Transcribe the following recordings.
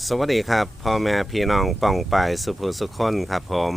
สวัสดีครับพ่อแม่พี่น้องป่องไปายสุภูสุคนครับผม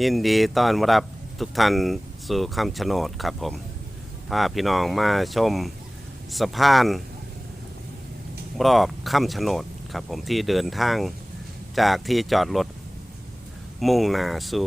ยินดีต้อนรับทุกท่านสู่คำชะโนดครับผมพาพี่น้องมาชมสะพานรอบคำชะโนดครับผมที่เดินทางจากที่จอดรถมุ่งหน้าสู่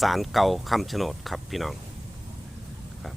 ศาลเก่าคำชะโนดครับพี่น้องครับ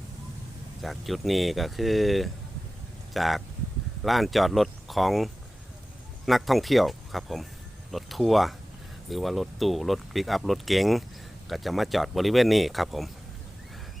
จากจุดนี้ก็คือจากลานจอดรถของ นักท่องเที่ยวครับผมรถทัวร์หรือว่ารถตู้รถปิกอัพรถเก๋งก็จะมาจอดบริเวณนี้ครับผม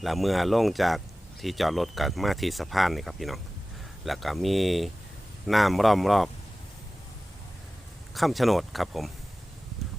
แล้วเมื่อลงจากที่จอดรถกับมาที่สะพานนี่ครับพี่น้องแล้วก็มีน้ำรอบรอบคำชะโนดครับผม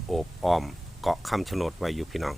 โอบอ้อมเกาะคำชะโนดไว้อยู่พี่น้อง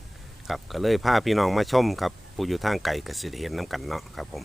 ครับก็เลยพาพี่น้องมาชมครับผู้อยู่ทางไกลก็สิเห็นน้ำกันเนาะครับผม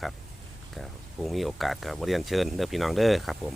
ครับผู้มีโอกาสก็บริเรียนเชิญเด้อพี่น้องเด้อครับผม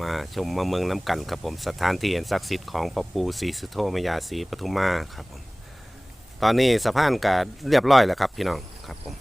มาชมมาเมืองน้ำกันครับผมสถานที่อันศักดิ์สิทธิ์ของพระปูศรีสุโธมยาศรีปทุมมาครับผมตอนนี้สะพานก็เรียบร้อยแล้วครับพี่น้องครับผม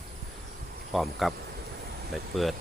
พร้อมกับได้เปิด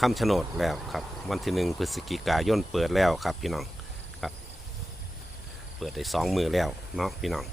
คำชะโนดแล้วครับวันที่หนึ่งพฤศจิกายนเปิดแล้วครับพี่น้องครับ เปิดได้สองมือแล้วเนาะพี่น้อง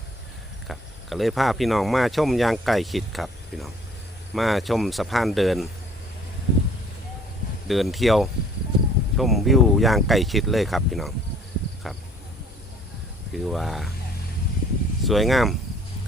ครับก็เลยพาพี่น้องมาชมยางใกล้ชิดครับพี่น้องมาชมสะพานเดิน เดินเที่ยว ชมวิวอย่างใกล้ชิดเลยครับพี่น้องครับ คือว่าสวยงาม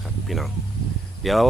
ครับพี่น้อง เดี๋ยว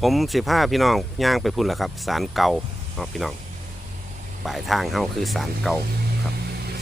ผมสิพาพี่น้องย่างไปพุ่นละครับ สารเก่าเนาะพี่น้องปลายทางเฮาคือสารเก่าครับ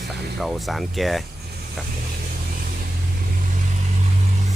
สารเก่าสารแก่ครับ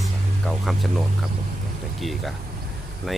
สารเก่าคำชะโนดครับผมตะกี้ก็ใน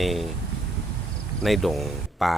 ในดงปลา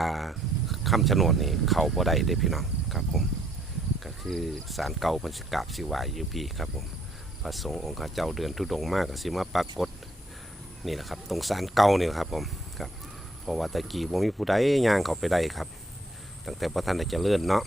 คำชะโนดนี่เขาบ่ได้เด้พี่น้องครับผม คือสารเก่าพันสกาบสิวายอยู่พี่ครับผมพระสงฆ์องค์ข้าเจ้าเดือนทุดงมากก็สิมาปรากฏนี่แหละครับ ตรงสารเก่านี่ครับผมครับเพราะว่าตะกี้บ่มีผู้ใดย่างเขาไปได้ครับ ตั้งแต่พระท่านได้เจริญเนาะ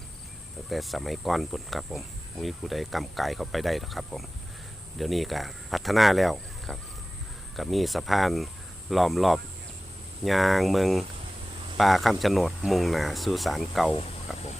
ตั้งแต่สมัยก่อนปุ่นครับผมบ่มีผู้ใดกำกายเขาไปได้หรอกครับผมเดี๋ยวนี้ก็พัฒนาแล้วครับก็มีสะพานล้อมรอบยางเมืองป่าคำชะโฉนดมุ่งหน้าสู่สารเก่าครับผม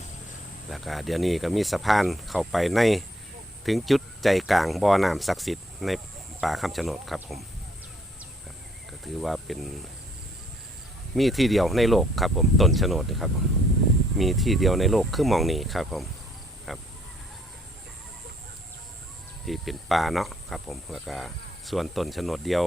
แล้วก็เดี๋ยวนี้ก็มีสะพานเข้าไปในถึงจุดใจกลางบ่อน้ำศักดิ์สิทธิ์ในป่าคำชะโนดครับผมก็ถือว่าเป็นมีที่เดียวในโลกครับผมต้นชะโนดนะครับผมมีที่เดียวในโลกคือมองนี้ครับผมครับ ที่เป็นป่าเนาะครับผมแล้วก็ส่วนต้นชะโนดเดียว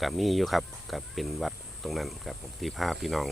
กับมีอยู่ครับกับเป็นวัดตรงนั้นครับผมที่พาพี่น้อง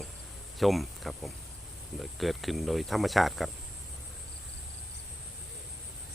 ชมครับผมโดยเกิดขึ้นโดยธรรมชาติครับ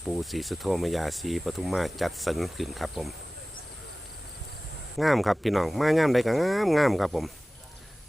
ปูศรีสุโธมยาศรีปทุมมาจัดสรรขึ้นครับผมงามครับพี่น้องมาย่ามใดก็งามงามครับผม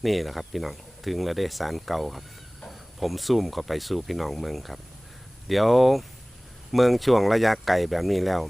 นี่แหละครับพี่น้องถึงแล้วได้สารเก่าครับ ผมซูมเข้าไปสู่พี่น้องเมืองครับ เดี๋ยวเมืองช่วงระยะไกลแบบนี้แล้ว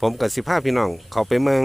ผมกับสิภาพี่น้องเขาไปเมือง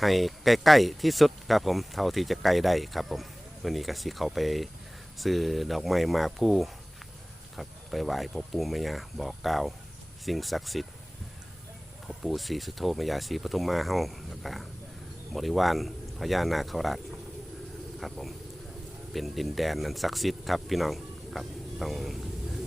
ให้ใกล้ๆที่สุดครับผมเท่าที่จะไกลได้ครับผมวันนี้ก็สิเขาไปซื้อดอกไม้มาผู้ ไปไหว้พ่อปู่แม่ย่าบอกกล่าวสิ่งศักดิ์สิทธิ์พ่อปู่ศรีสุโธแม่ย่าศรีปทุมมาเฮาแล้วก็บริวารพญานาคราชครับผมเป็นดินแดนนั้นศักดิ์สิทธิ์ครับพี่น้องครับต้อง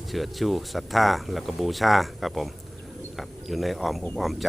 เชื่อชูศรัทธาแล้วก็บูชาครับผมครับอยู่ในอ้อมอกอ้อมใจ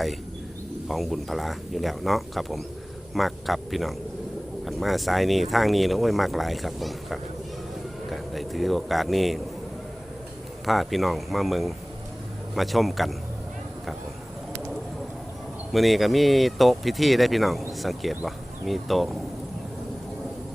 ของบุญพลาอยู่แล้วเนาะครับผมมากครับพี่น้องอันมาสายนี้ทางนี้นะโอ้ยมากหลายครับผมครับได้ถือโอกาสนี้ พาพี่น้องมาเมืองมาชมกันครับผมมื่อนี้ก็มีโต๊ะพิธีได้พี่น้องสังเกตว่ามีโต๊ะ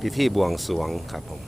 พิธีบวงสรวงครับผม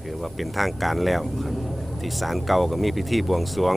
คือว่าเป็นทางการแล้วครับที่ศาลเก่าก็มีพิธีบวงสรวง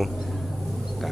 ก็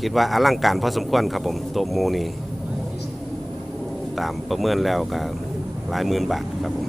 คิดว่าอลังการพอสมควรครับผมโต๊ะโมนี่ตามประเมินแล้วก็หลายหมื่นบาทครับผม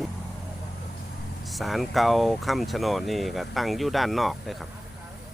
ศาลเก่าคำชะโนดนี่ก็ตั้งอยู่ด้านนอกเลยครับ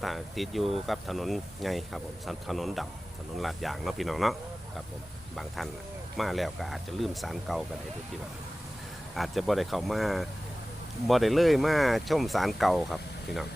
ตั้งติดอยู่กับถนนใหญ่ครับผมถนนดำถนนลาดยางเนาะพี่น้องเนาะครับผมบางท่านมาแล้วก็อาจจะลืมศาลเก่ากันได้เด้อพี่น้องอาจจะบ่ได้เข้ามาบ่ได้เลยมาชมศาลเก่าครับพี่น้อง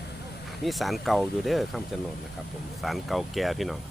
มีศาลเก่าอยู่เด้อคำชะโนดนะครับผมศาลเก่าแก่พี่น้อง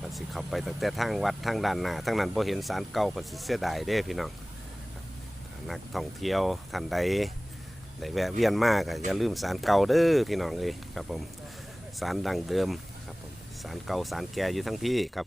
มันสิเข้าไปตั้งแต่ทางวัดทางด้านหน้าทางนั้นบ่เห็นศาลเก่าเพิ่นสิเสียดายเด้อพี่น้องนักท่องเที่ยวท่านใดได้แวะเวียนมากอย่าลืมสารเก่าเด้อพี่น้องเอ้ยครับผม สารดังเดิมครับผมสารเก่าสารแก่อยู่ทั้งพี่ครับ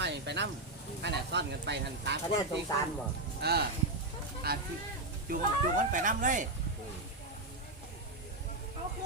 น้อยๆไปน้ำขนาดซ่อนกันไปทันตาเขาได้สงสารบ่เอออาจสิจูงจูงมันไปน้ำเลย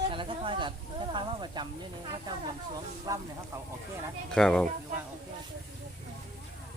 แต่แล้วก็ค่อยกับก็ค่อยว่าประจำอยู่นี่ก็เจ้าบวงสรวงร่ำเนี่ยเขาเขาโอเคนะครับผมคือว่าโอเค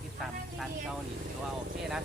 ที่ตามตามเกาหลีคือว่าโอเคนะ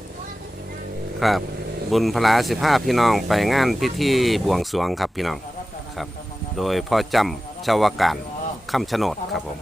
ครับ บุญพลาสิภาพี่น้องไปงานพิธีบวงสรวงครับพี่น้องครับ โดยพ่อจำชาวการคำชะโนดครับผม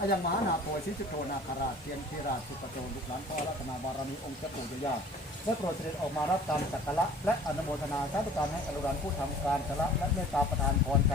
อายังมหานาโพชิจุโทนาคาราชเทียนทีราชสุปโจลุกหลานพ่อรัตนาบารมีองค์เจ้าปู่ย่าได้โปรดเสด็จออกมารับการสักการะและอนุโมทนาสาธุการให้อนุรันผู้ทำการสละและเมตตาประทานพรใจ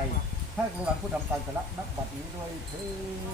ให้อนุรันผู้ทำการสละนักบัดนี้ด้วยเถิด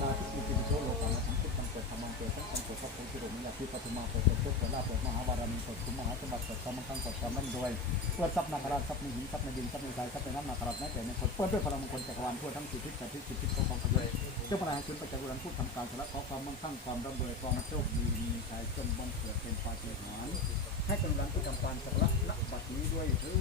นาทิอิติปิโสโลกานะ สังคิดธรรมังเกิดสังกังเกิดพระโพธิโรมิยาพิปฏิมาเปิดเกิดเกิดเกิดลาเปิดมหาวารามีเปิดคุณมหาสมบัติเปิดความมั่งคังเปิดความร่ำรวยเปิดทรัพย์นาคราชทรัพย์ในหินทรัพย์ในดินทรัพย์ในทรายทรัพย์ในน้ำนาคราชแม้แต่ในคนเปิดด้วยพลังมงคลจักรวาลทั่วทั้งสิทธิสัตว์ทิศสิทธิของพระเลยเจ้าพระนายชนประจักษ์บุรันพูดทำการสละขอความมั่งคั่งความร่ำรวยความโชคดีมีชัยจนบังเกิดเป็นปาฏิหาริย์ให้กำลังผู้ทำการสละละบัดนี้ด้วยเถิ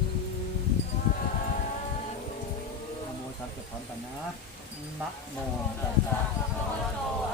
ดนโมสามจบพร้อมกันนะนะโมตัสสะ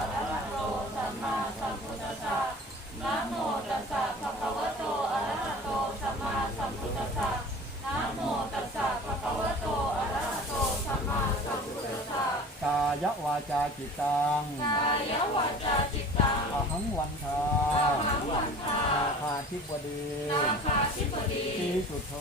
กายวาจาจิตตังกายวาจาจิตตังอหังวันทาอหังวันทานาคาธิบดีนาคาธิบดีสีสุทโธ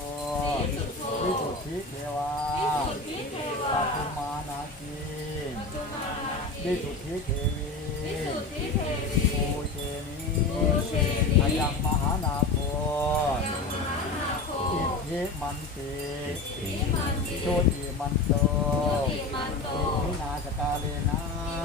สีสุทโธวิสุทธิเทวาวิสุทธิเทวาปัตุมานาคีปัตุมานาคีวิสุทธิเทวีวิ มันติอิทธิมันติโชติมันโตวินาสกาเลนะ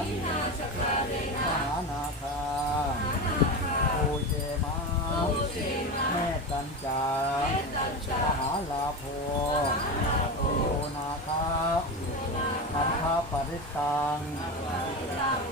วินาสกาเลนะมหานาคาปูเจมาแม่กัญจามหาลาโภโอนาคาอันทาปริตัง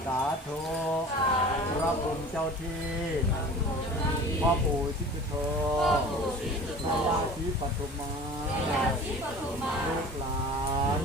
สาธุพระภูมิเจ้าที่พ่อปู่ชิจุโธ นายาชีปฐุมาลูกหลาน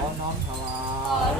ขอน้อมถวาย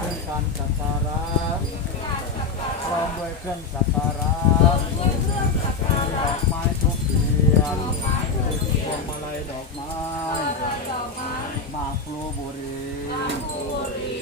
เป็นการสักการะพร้อมด้วยเครื่องสักการะดอกไม้ทุกเทียนพวงมาลัยดอกไม้หมากพลูบุรี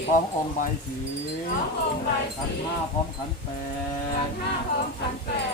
พร้อมองค์ใบสีขันห้าพร้อมขันแปด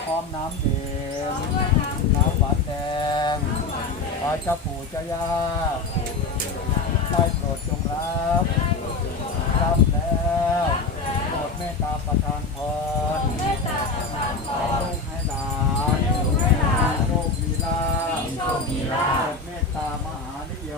พร้อมน้ำเด่นน้ำหวานแดงพระ เจ้าปู่เจ้าย่าได้โปรดจงรับรับแล้วโปรดเมตตาประทานพรให้ลูกให้หลานโชคมีลาภโปรดเมตตามหานิย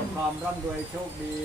มความ ร่ำรวยโชคดี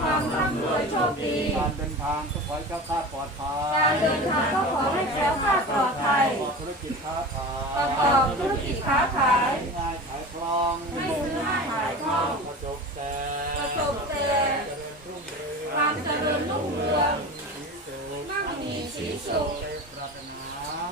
ความร่ำรวยโชคดี การเดินทางก็ขอให้เจ้าข้าดปลอดภัยการเดินทางก็ขอให้แคล้วคลาดปลอดภัยประกอบธุรกิจค้าขายประกอบธุรกิจค้าขาย ง่ายขายคล่อง ให้ซื้อง่ายขายคล่อง ประสบแต่ ประสบแต่ เจริญรุ่งเรือง ความเจริญรุ่งเรือง สีสุข มั่งมีสีสุข ใจปรารถนา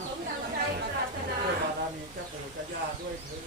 สมดังใจปรารถนา ด้วยบารมีเจ้าปู่เจ้าย่าด้วยเถิ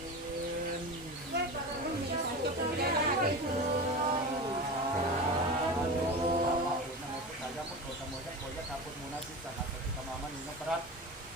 น ด้วยบารมีสาธุได้ด้วยเถิด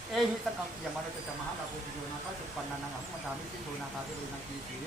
เอหิตังกังยมานุจักรมหาลาภุติโยนาคาสุปันนานังหัมมันดามิสิโทนาคาเทวีนาคีสี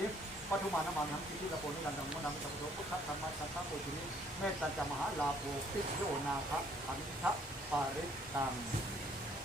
ปทุมานามานังสิทิลโพนิรันดังมนังสัพพุทธพุทธธรรมะสังฆปุจินิเมตตัญจมหาลาภุติโยนาคาอันทะปาริตัง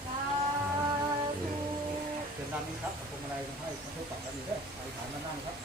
สาธุเป็นด้านนี้ครับผมอะไรให้มาทุกปัจจัยนี้ได้ไปฐานมานั่งครับ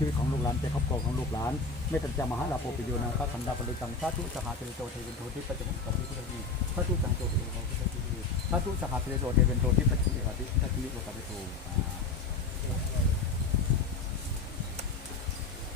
ชีวิตของลูกหลานแก่ครอบครัวของลูกหลานเมตตาจามหาลาโภปิโยนาคัสันดาปรุจังสาธุสหาเทโตเทวินโททิปัจจุบันของพิพุทธดีสาธุจังโตเทวินโตของพิพุทธดีสาธุสหาเทโตเทวินโททิปัจจุบันของพิพุทธดีโลกาภิโต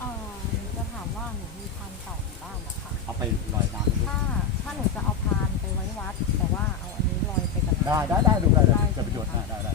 เอ่อหนูจะถามว่าหนูมีพานเก่าอยู่บ้านนะคะเอาไปลอยน้ำถ้าถ้าหนูจะเอาพานไปไว้วัด แต่ว่าเอาอันนี้ลอยไปกับน้ำได้ได้ได้ดูได้ได้จะประโยชน์ได้ได้ได้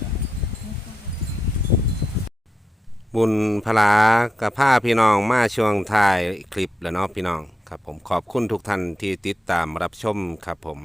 บุญพลากับผ้าพี่น้องมาช่วงท้ายคลิปแล้วเนาะพี่น้องครับผมขอบคุณทุกท่านที่ติดตามรับชมครับผม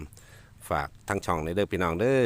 ฝากทั้งช่องในเด้อพี่น้องเด้อ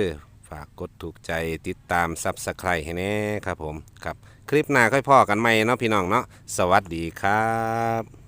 ฝากกดถูกใจติดตามซับสไครต์ให้แน่ครับผมครับ คลิปหน้าค่อยพ่อกันใหม่เนาะพี่น้องเนาะสวัสดีครับ